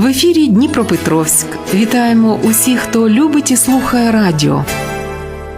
В ефірі Дніпропетровськ. Вітаємо усіх, хто любить і слухає радіо.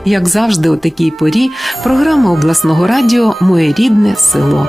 Як завжди, у такій порі програма обласного радіо Моє рідне село.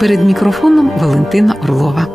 Перед мікрофоном Валентина Орлова.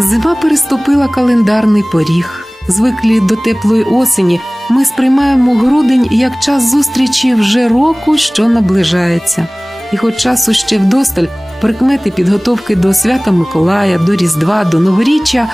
Зима переступила календарний поріг. Звиклі до теплої осені, ми сприймаємо грудень як час зустрічі вже року, що наближається. І хоч часу ще вдосталь прикмети підготовки до свята Миколая, до Різдва, до Новоріччя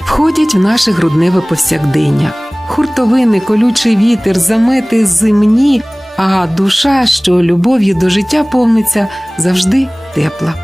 входять в наше грудневе повсякдення. Хуртовини, колючий вітер, замети зимні, а душа, що любов'ю до життя повниться, завжди тепла.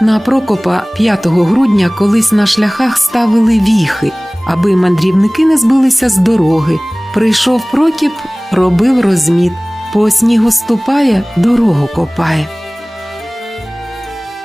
На Прокопа 5 грудня колись на шляхах ставили віхи, аби мандрівники не збилися з дороги. Прийшов Прокіп, робив розміт, по снігу ступає, дорогу копає.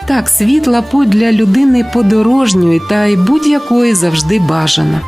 Так, світла путь для людини подорожньої та й будь-якої завжди бажана.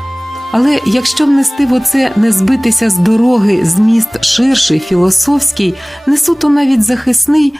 Але якщо внести в оце не збитися з дороги зміст ширший, філософський, не суто навіть захисний,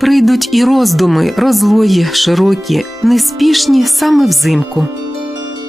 прийдуть і роздуми, розлої, широкі, неспішні саме взимку.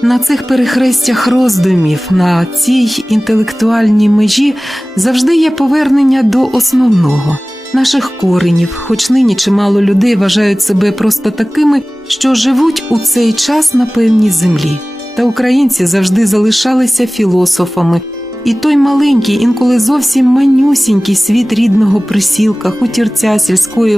На цих перехрестях роздумів, на цій інтелектуальній межі завжди є повернення до основного наших коренів, хоч нині чимало людей вважають себе просто такими, що живуть у цей час на певній землі. Та українці завжди залишалися філософами, і той маленький, інколи зовсім манюсінький світ рідного присілка, хутірця сільської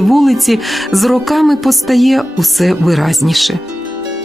вулиці з роками постає усе виразніше.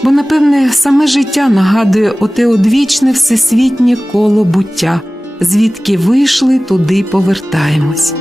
Бо, напевне, саме життя нагадує оте одвічне всесвітнє коло буття, звідки вийшли, туди повертаємось.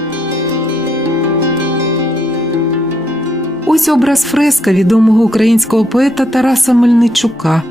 Ось образ фреска відомого українського поета Тараса Мельничука.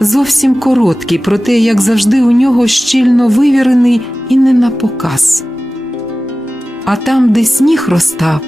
Зовсім короткий, проте, як завжди, у нього щільно вивірений і не на показ. А там, де сніг розстав,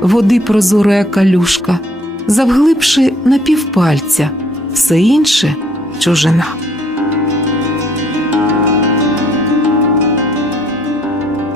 води прозора калюшка, завглибши на півпальця, все інше чужина.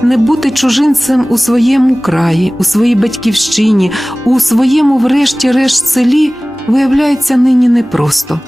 Не бути чужинцем у своєму краї, у своїй батьківщині, у своєму, врешті-решт, селі виявляється нині непросто.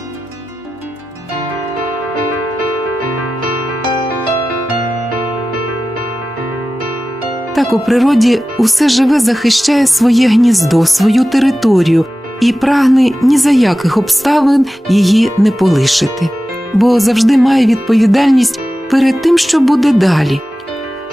Так у природі усе живе захищає своє гніздо, свою територію і прагне ні за яких обставин її не полишити, бо завжди має відповідальність перед тим, що буде далі.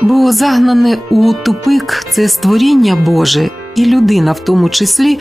Бо загнане у тупик це створіння Боже, і людина, в тому числі,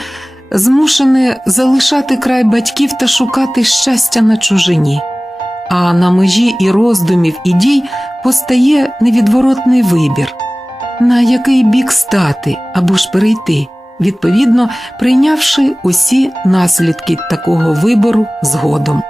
змушене залишати край батьків та шукати щастя на чужині. А на межі і роздумів, і дій постає невідворотний вибір, на який бік стати або ж перейти, відповідно прийнявши усі наслідки такого вибору згодом.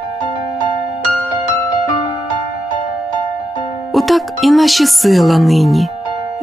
Отак і наші села нині,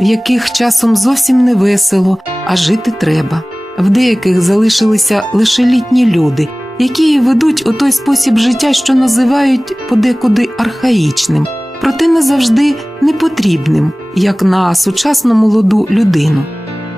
в яких часом зовсім не весело, а жити треба. В деяких залишилися лише літні люди, які ведуть у той спосіб життя, що називають подекуди архаїчним, проте не завжди непотрібним, як на сучасну молоду людину.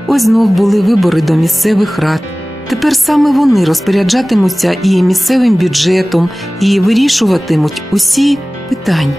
Ось знов були вибори до місцевих рад. Тепер саме вони розпоряджатимуться і місцевим бюджетом, і вирішуватимуть усі питання.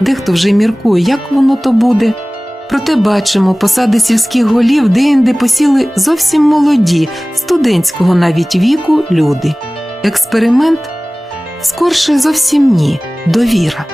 Дехто вже міркує, як воно то буде. Проте бачимо, посади сільських голів деінде посіли зовсім молоді, студентського навіть віку люди. Експеримент скорше зовсім ні, довіра.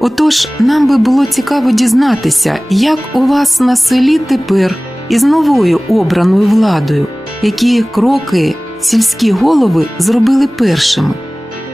Отож, нам би було цікаво дізнатися, як у вас на селі тепер із новою обраною владою, які кроки сільські голови зробили першими.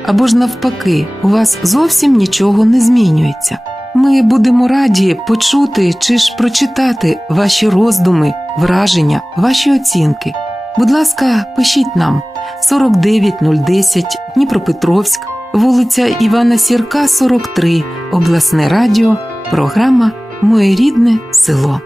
Або ж навпаки, у вас зовсім нічого не змінюється. Ми будемо раді почути чи ж прочитати ваші роздуми, враження, ваші оцінки. Будь ласка, пишіть нам 49010 Дніпропетровськ, вулиця Івана Сірка, 43, обласне радіо, програма Моє рідне село.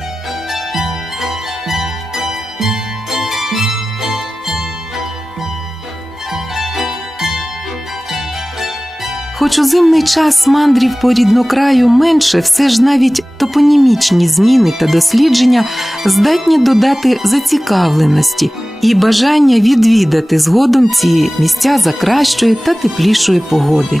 Хоч у зимний час мандрів по ріднокраю менше, все ж навіть топонімічні зміни та дослідження здатні додати зацікавленості і бажання відвідати згодом ці місця за кращої та теплішої погоди.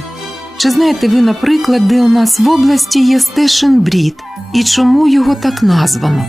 Чи знаєте ви, наприклад, де у нас в області є Стешин Брід і чому його так названо?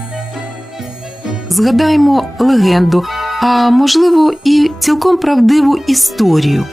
Згадаймо легенду, а можливо і цілком правдиву історію.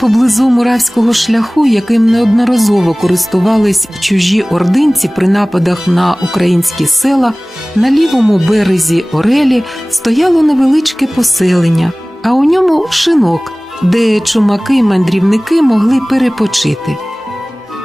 Поблизу муравського шляху, яким неодноразово користувались чужі ординці при нападах на українські села, на лівому березі Орелі стояло невеличке поселення, а у ньому шинок, де чумаки й мандрівники могли перепочити.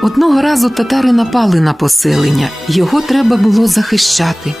Одного разу татари напали на поселення, його треба було захищати.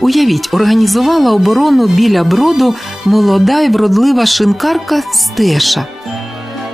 Уявіть, організувала оборону біля броду молода й вродлива шинкарка Стеша.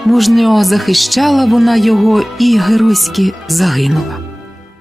Мужньо захищала вона його і геройськи загинула.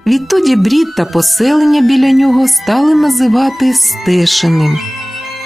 Відтоді брід та поселення біля нього стали називати Стешиним.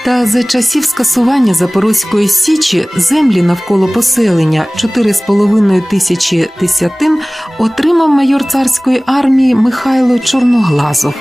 Та за часів скасування Запорозької січі землі навколо поселення 4,5 тисячі десятин отримав майор царської армії Михайло Чорноглазов.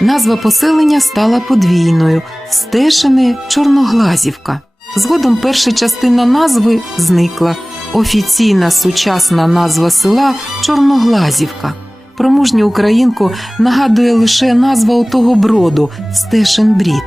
Назва поселення стала подвійною Стешини Чорноглазівка. Згодом перша частина назви зникла. Офіційна сучасна назва села Чорноглазівка. Про мужню українку нагадує лише назва отого броду Стешин Брід.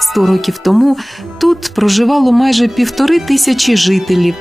Сто років тому тут проживало майже півтори тисячі жителів.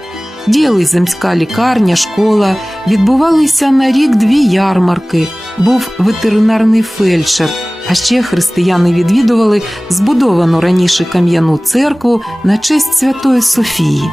Діяли земська лікарня, школа, відбувалися на рік дві ярмарки, був ветеринарний фельдшер. А ще християни відвідували збудовану раніше кам'яну церкву на честь Святої Софії.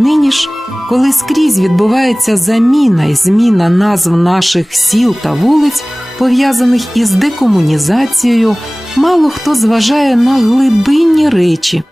Нині ж, коли скрізь відбувається заміна і зміна назв наших сіл та вулиць, пов'язаних із декомунізацією, мало хто зважає на глибинні речі.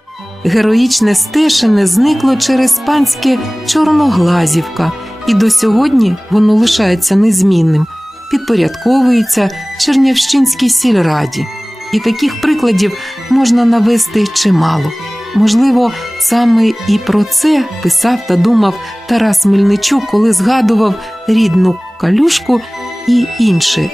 Героїчне стешине зникло через панське Чорноглазівка, і до сьогодні воно лишається незмінним, підпорядковується Чернявщинській сільраді. І таких прикладів можна навести чимало. Можливо, саме і про це писав та думав Тарас Мельничук, коли згадував рідну калюшку і інше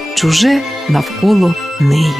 чуже навколо неї.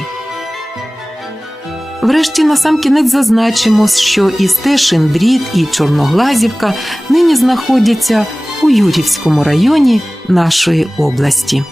Врешті насамкінець зазначимо, що і Стешин Брід, і Чорноглазівка нині знаходяться у Юрівському районі нашої області.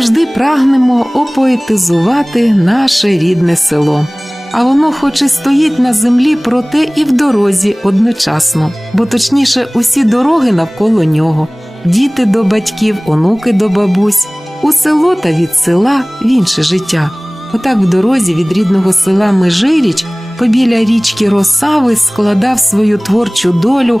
Прагнемо опоетизувати наше рідне село. А воно хоч і стоїть на землі, проте і в дорозі одночасно, бо точніше усі дороги навколо нього, діти до батьків, онуки до бабусь, у село та від села в інше життя. Отак в дорозі від рідного села Межиріч побіля річки Росави складав свою творчу долю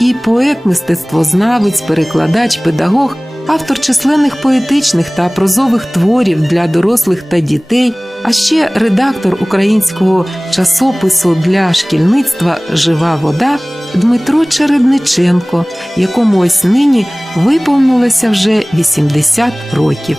і поет, мистецтвознавець, перекладач, педагог автор численних поетичних та прозових творів для дорослих та дітей, а ще редактор українського часопису для шкільництва Жива вода Дмитро Чередниченко, якому ось нині виповнилося вже 80 років.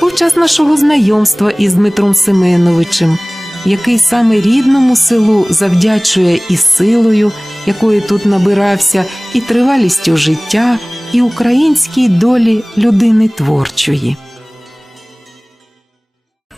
Був час нашого знайомства із Дмитром Семеновичем, який саме рідному селу завдячує і силою, якої тут набирався, і тривалістю життя і українській долі людини творчої.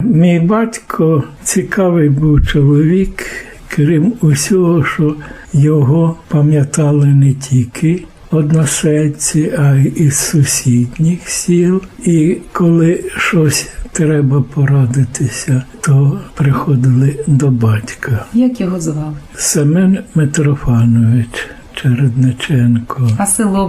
Мій батько цікавий був чоловік, крім усього, що його пам'ятали не тільки односельці, а й із сусідніх сіл. І коли щось треба порадитися, то приходили до батька. Як його звали? Семен Митрофанович Чередниченко. А село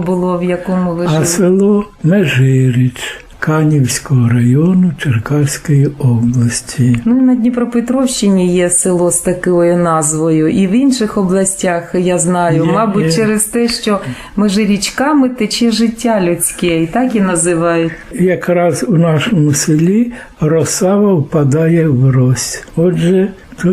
було, в якому ви А село Межиріч Канівського району Черкаської області. Ну, на Дніпропетровщині є село з такою назвою, і в інших областях я знаю, Є, мабуть, є. через те, що між річками тече життя людське, і так і називають. Якраз у нашому селі Росава впадає в Рось. Отже, то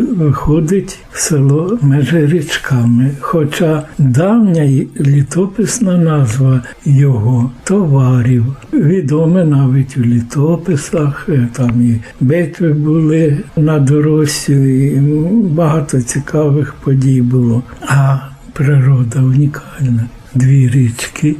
виходить село межі річками. Хоча давня літописна назва його товарів відоме навіть у літописах. е, Там і битви були над Росією, і багато цікавих подій було. А природа унікальна. Дві річки.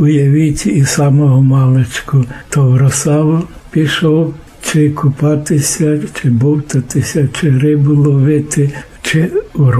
Уявіть, і самого маличку то в Росаву пішов, чи купатися, чи бовтатися, чи рибу ловити, чи у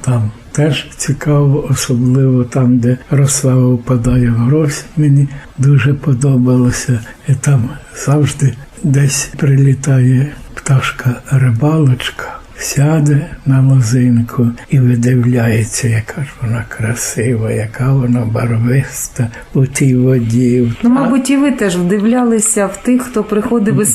там. Теж цікаво, особливо там, де рослава впадає в. Мені дуже подобалося. І там завжди десь прилітає пташка рибалочка, сяде на лозинку і видивляється, яка ж вона красива, яка вона барвиста у тій воді. Ну, мабуть, і ви теж вдивлялися в тих, хто приходив із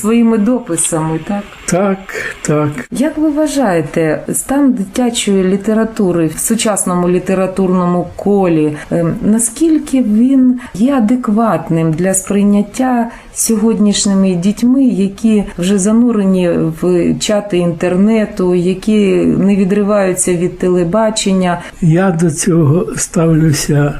своїми дописами, так? Так, так. Як ви вважаєте, стан дитячої літератури в сучасному літературному колі, ем, наскільки він є адекватним для сприйняття сьогоднішніми дітьми, які вже занурені в чати інтернету, які не відриваються від телебачення? Я до цього ставлюся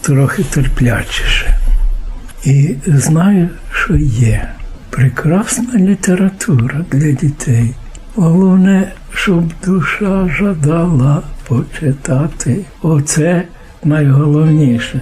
трохи терплячіше. І знаю, що є прекрасна література для дітей. Головне, щоб душа жадала почитати. Оце найголовніше.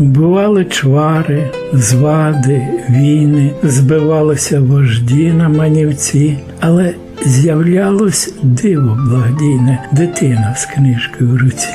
Бували чвари, звади, війни, збивалися вожді на манівці, але з'являлось диво благодійне, дитина з книжкою в руці.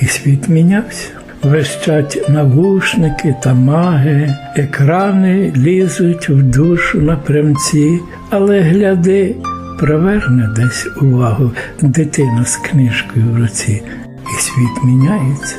І світ мінявся. Вещать навушники та маги, екрани лізуть в душу напрямці, але гляди, приверне десь увагу дитина з книжкою в руці, і світ міняється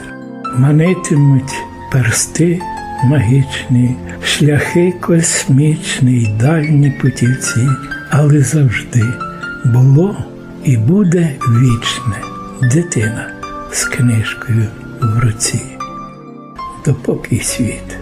манитимуть персти магічні, шляхи космічні й дальні путівці, але завжди було і буде вічне дитина з книжкою в руці. Допоки світ.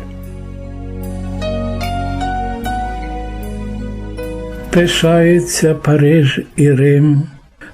Пишаються Париж і Рим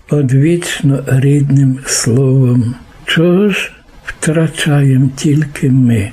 одвічно рідним словом. Чого ж втрачаємо тільки ми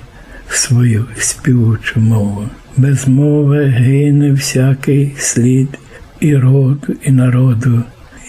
свою співучу мову? Без мови гине всякий слід і роду, і народу.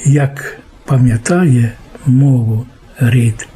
Як пам'ятає мову рід,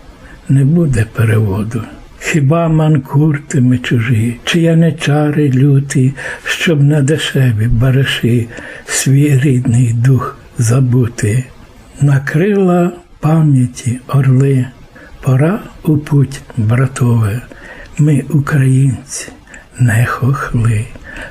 не буде переводу. Хіба манкуртими чужі, чи яничари люті, щоб на дешеві бариші свій рідний дух забути, накрила пам'яті орли, пора у путь, братове, ми, українці, не хохли,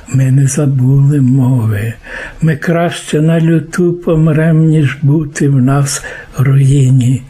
ми не забули мови, ми краще на люту помрем, ніж бути в нас руїні.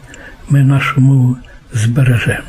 Ми нашу мову збережем,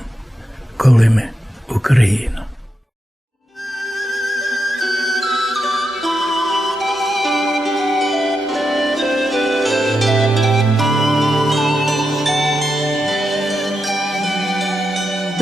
коли ми Україна.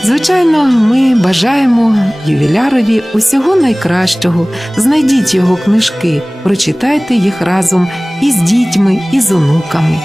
Звичайно, ми бажаємо ювілярові усього найкращого. Знайдіть його книжки, прочитайте їх разом із дітьми, і з онуками.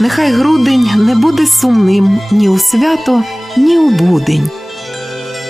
Нехай грудень не буде сумним ні у свято, ні у будень.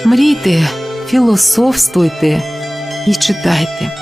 Мрійте, філософствуйте і читайте.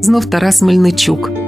Знов Тарас Мельничук.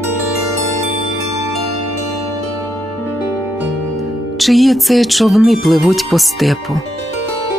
Чиї це човни пливуть по степу?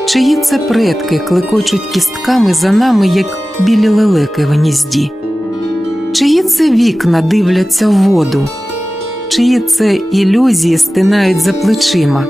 Чиї це предки клекочуть кістками за нами, як білі лелеки в гнізді? Чиї це вікна дивляться в воду? Чиї це ілюзії стинають за плечима?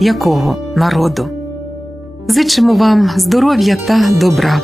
Якого народу? Зичимо вам здоров'я та добра.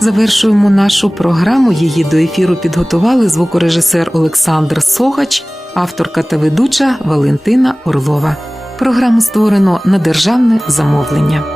Завершуємо нашу програму. Її до ефіру підготували звукорежисер Олександр Согач, авторка та ведуча Валентина Орлова. Програму створено на державне замовлення.